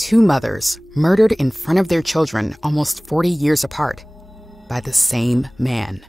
Two mothers murdered in front of their children almost 40 years apart by the same man.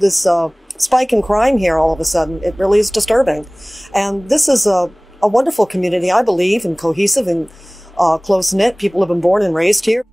This uh, spike in crime here all of a sudden, it really is disturbing. And this is a, a wonderful community, I believe, and cohesive and uh, close knit. People have been born and raised here.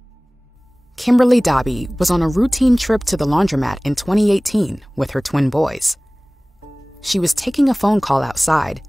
Kimberly Dobbie was on a routine trip to the laundromat in 2018 with her twin boys. She was taking a phone call outside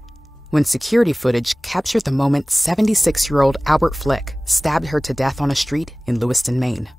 when security footage captured the moment 76 year old Albert Flick stabbed her to death on a street in Lewiston, Maine.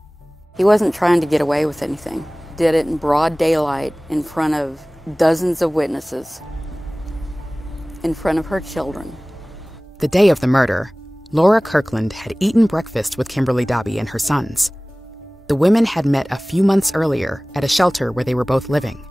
He wasn't trying to get away with anything, did it in broad daylight in front of dozens of witnesses, in front of her children. The day of the murder, Laura Kirkland had eaten breakfast with Kimberly Dobbie and her sons. The women had met a few months earlier at a shelter where they were both living.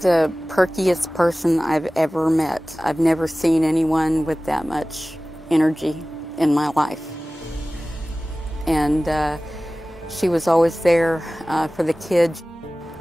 The perkiest person I've ever met. I've never seen anyone with that much energy in my life. And uh, she was always there uh, for the kids.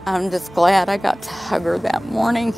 I'm just glad I got to hug her that morning.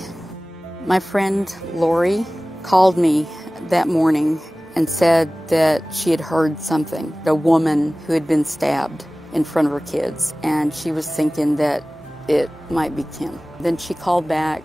My friend Lori called me that morning and said that she had heard something, a woman who had been stabbed in front of her kids, and she was thinking that it might be Kim. Then she called back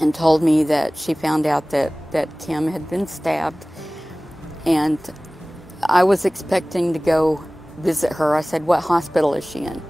and told me that she found out that, that Kim had been stabbed, and I was expecting to go visit her. I said, What hospital is she in?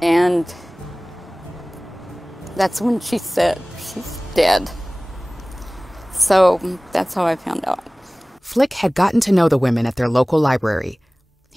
And that's when she said, She's dead. So that's how I found out. Flick had gotten to know the women at their local library.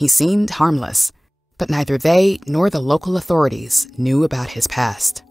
He seemed harmless, but neither they nor the local authorities knew about his past.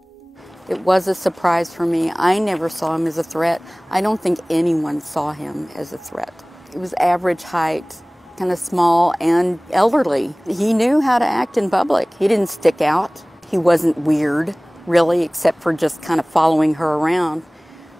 It was a surprise for me. I never saw him as a threat. I don't think anyone saw him as a threat. He was average height, kind of small and elderly. He knew how to act in public. He didn't stick out. He wasn't weird, really, except for just kind of following her around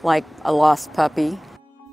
like a lost puppy.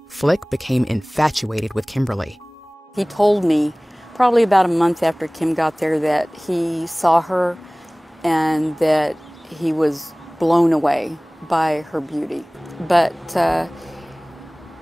Flick became infatuated with Kimberly. He told me probably about a month after Kim got there that he saw her and that he was blown away by her beauty. But uh,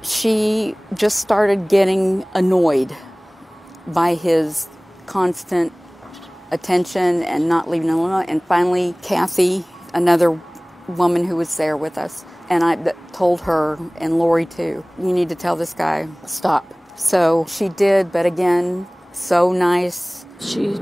she just started getting annoyed by his constant attention and not leaving alone. And finally, Kathy, another woman who was there with us, and I told her, and Lori too, you need to tell this guy, stop. So she did, but again, so nice. She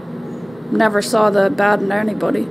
never saw the bad in anybody.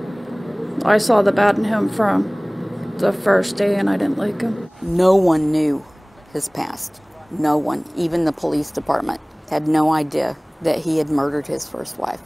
I saw the bad in him from the first day, and I didn't like him. No one knew his past. No one, even the police department, had no idea that he had murdered his first wife.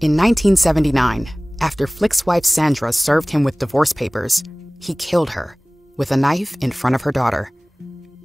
In 1979, after Flick's wife Sandra served him with divorce papers, he killed her with a knife in front of her daughter.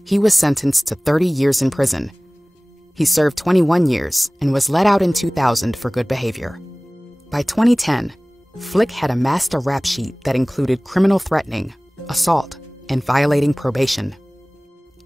He was sentenced to 30 years in prison. He served 21 years and was let out in 2000 for good behavior. By 2010, Flick had amassed a rap sheet that included criminal threatening, assault, and violating probation.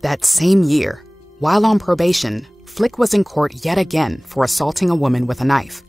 That same year, while on probation, Flick was in court yet again for assaulting a woman with a knife.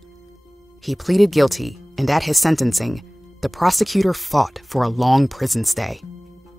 He pleaded guilty, and at his sentencing, the prosecutor fought for a long prison stay.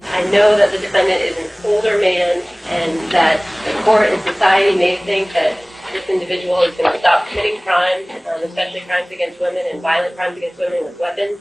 I know that the defendant is older man and that the court and society may think that this individual is going to stop committing crimes, um, especially crimes against women and violent crimes against women with weapons.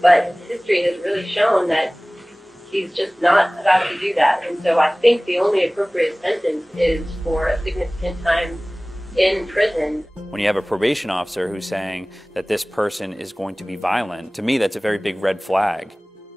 But history has really shown that he's just not about to do that. And so I think the only appropriate sentence is for a significant time in prison. When you have a probation officer who's saying that this person is going to be violent, to me that's a very big red flag.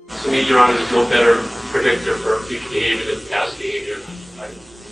To me, Your Honor, there's no better predictor for future behavior than past behavior. I,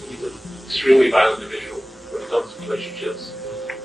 he's an extremely violent individual when it comes to relationships.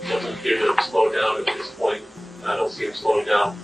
He doesn't appear to slow down at this point. I don't see him slowing down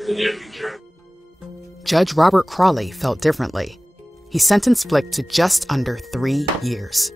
in the near future. Judge Robert Crowley felt differently. He sentenced Flick to just under three years.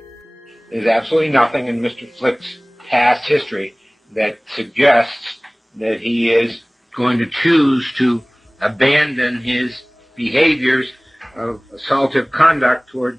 There's absolutely nothing in Mr. Flick's past history that suggests that he is going to choose to abandon his behaviors of assaultive conduct toward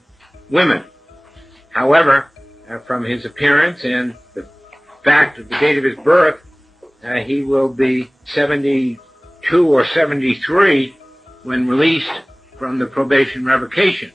women. However, uh, from his appearance and the fact of the date of his birth, uh, he will be 72 or 73 when released from the probation revocation.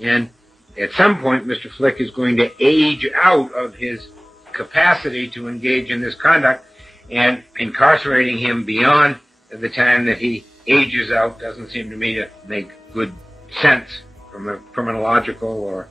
And at some point Mr. Flick is going to age out of his capacity to engage in this conduct and incarcerating him beyond the time that he ages out doesn't seem to me to make good sense from a criminological or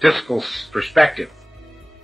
fiscal perspective.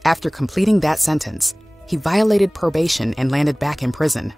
After completing that sentence, he violated probation and landed back in prison.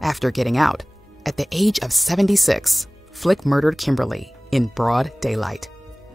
After getting out, at the age of 76, Flick murdered Kimberly in broad daylight.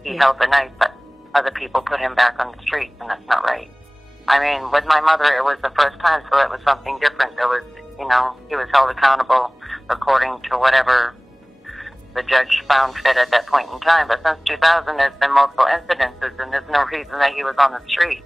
He held the knife, but other people put him back on the street, and that's not right. I mean, with my mother, it was the first time, so it was something different. There was, you know, he was held accountable according to whatever the judge found fit at that point in time. But since 2000, there's been multiple incidences, and there's no reason that he was on the street.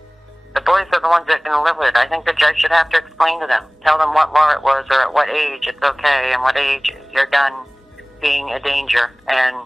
The boys are the ones that are going to live with it. I think the judge should have to explain to them, tell them what law it was or at what age it's okay and what age you're done being a danger and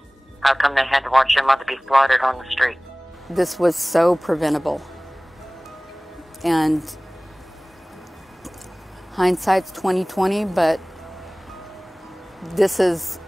how come they had to watch their mother be slaughtered on the street. This was so preventable. And hindsight's 2020, but this is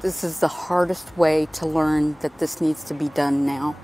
this is the hardest way to learn that this needs to be done now.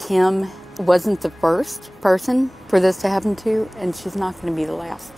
Kim wasn't the first person for this to happen to, and she's not going to be the last.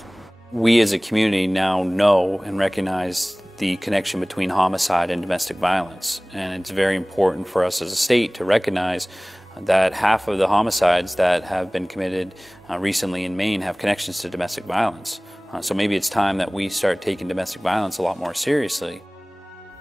We as a community now know and recognize the connection between homicide and domestic violence. And it's very important for us as a state to recognize that half of the homicides that have been committed uh, recently in Maine have connections to domestic violence. Uh, so maybe it's time that we start taking domestic violence a lot more seriously.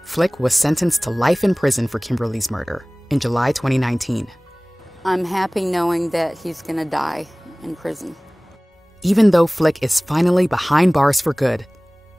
Flick was sentenced to life in prison for Kimberly's murder in July 2019. I'm happy knowing that he's going to die in prison. Even though Flick is finally behind bars for good,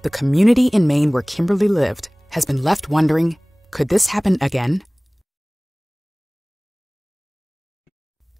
the community in Maine where Kimberly lived has been left wondering could this happen again?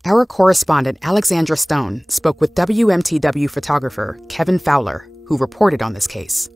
Our correspondent Alexandra Stone spoke with WMTW photographer Kevin Fowler, who reported on this case.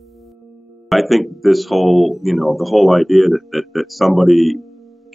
I think this whole, you know, the whole idea that, that, that somebody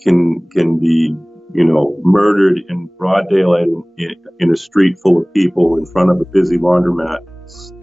can can be, you know, murdered in broad daylight in, in a street full of people in front of a busy laundromat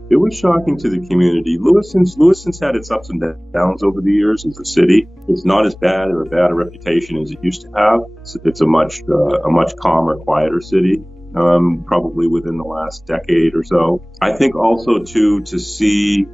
it was shocking to the community. Lewiston's, Lewiston's had its ups and downs over the years as a city. It's not as bad or a bad a reputation as it used to have. It's, it's a much uh, a much calmer, quieter city. Um, probably within the last decade or so. I think also too to see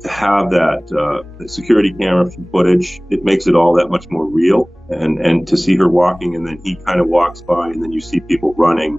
to have that uh, security camera footage, it makes it all that much more real. And and to see her walking, and then he kind of walks by, and then you see people running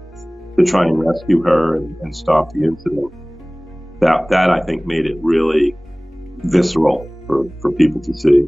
to try and rescue her and, and stop the incident that that I think made it really visceral for, for people to see.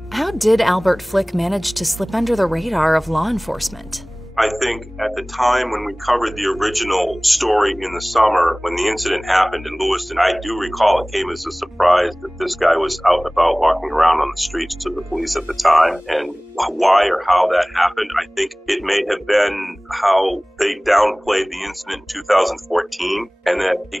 How did Albert Flick manage to slip under the radar of law enforcement? I think at the time when we covered the original story in the summer, when the incident happened in Lewiston, I do recall it came as a surprise that this guy was out and about walking around on the streets to the police at the time. And why or how that happened, I think it may have been how they downplayed the incident in 2014 and that he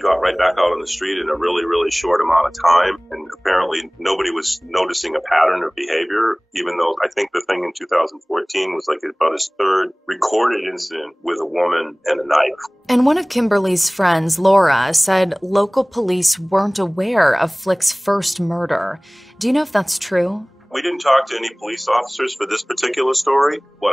got right back out on the street in a really, really short amount of time. And apparently nobody was noticing a pattern of behavior, even though I think the thing in 2014 was like about his third recorded incident with a woman and a knife. And one of Kimberly's friends, Laura, said local police weren't aware of Flick's first murder. Do you know if that's true? We didn't talk to any police officers for this particular story. What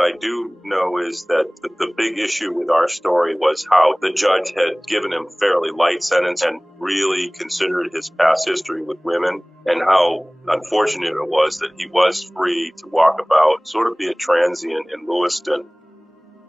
I do know is that the, the, big issue with our story was how the judge had given him fairly light sentence and really considered his past history with women and how unfortunate it was that he was free to walk about, sort of be a transient in Lewiston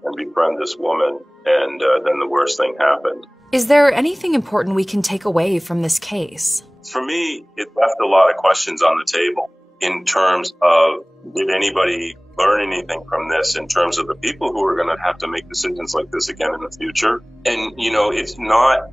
and befriend this woman. And uh, then the worst thing happened. Is there anything important we can take away from this case? For me, it left a lot of questions on the table in terms of did anybody learn anything from this in terms of the people who are going to have to make decisions like this again in the future? And, you know, it's not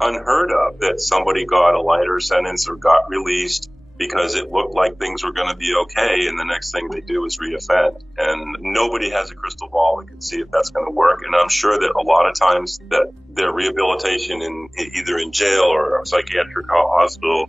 unheard of that somebody got a lighter sentence or got released because it looked like things were going to be okay, and the next thing they do is reoffend. And nobody has a crystal ball that can see if that's going to work. And I'm sure that a lot of times that their rehabilitation in either in jail or a psychiatric hospital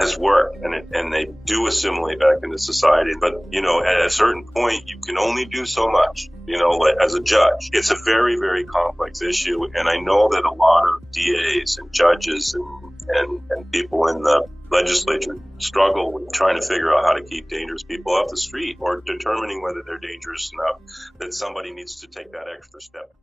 has worked, and it, and they do assimilate back into society. But you know, at a certain point, you can only do so much. You know, as a judge, it's a very very complex issue, and I know that a lot of DAs and judges and and, and people in the legislature struggle with trying to figure out how to keep dangerous people off the street or determining whether they're dangerous enough that somebody needs to take that extra step.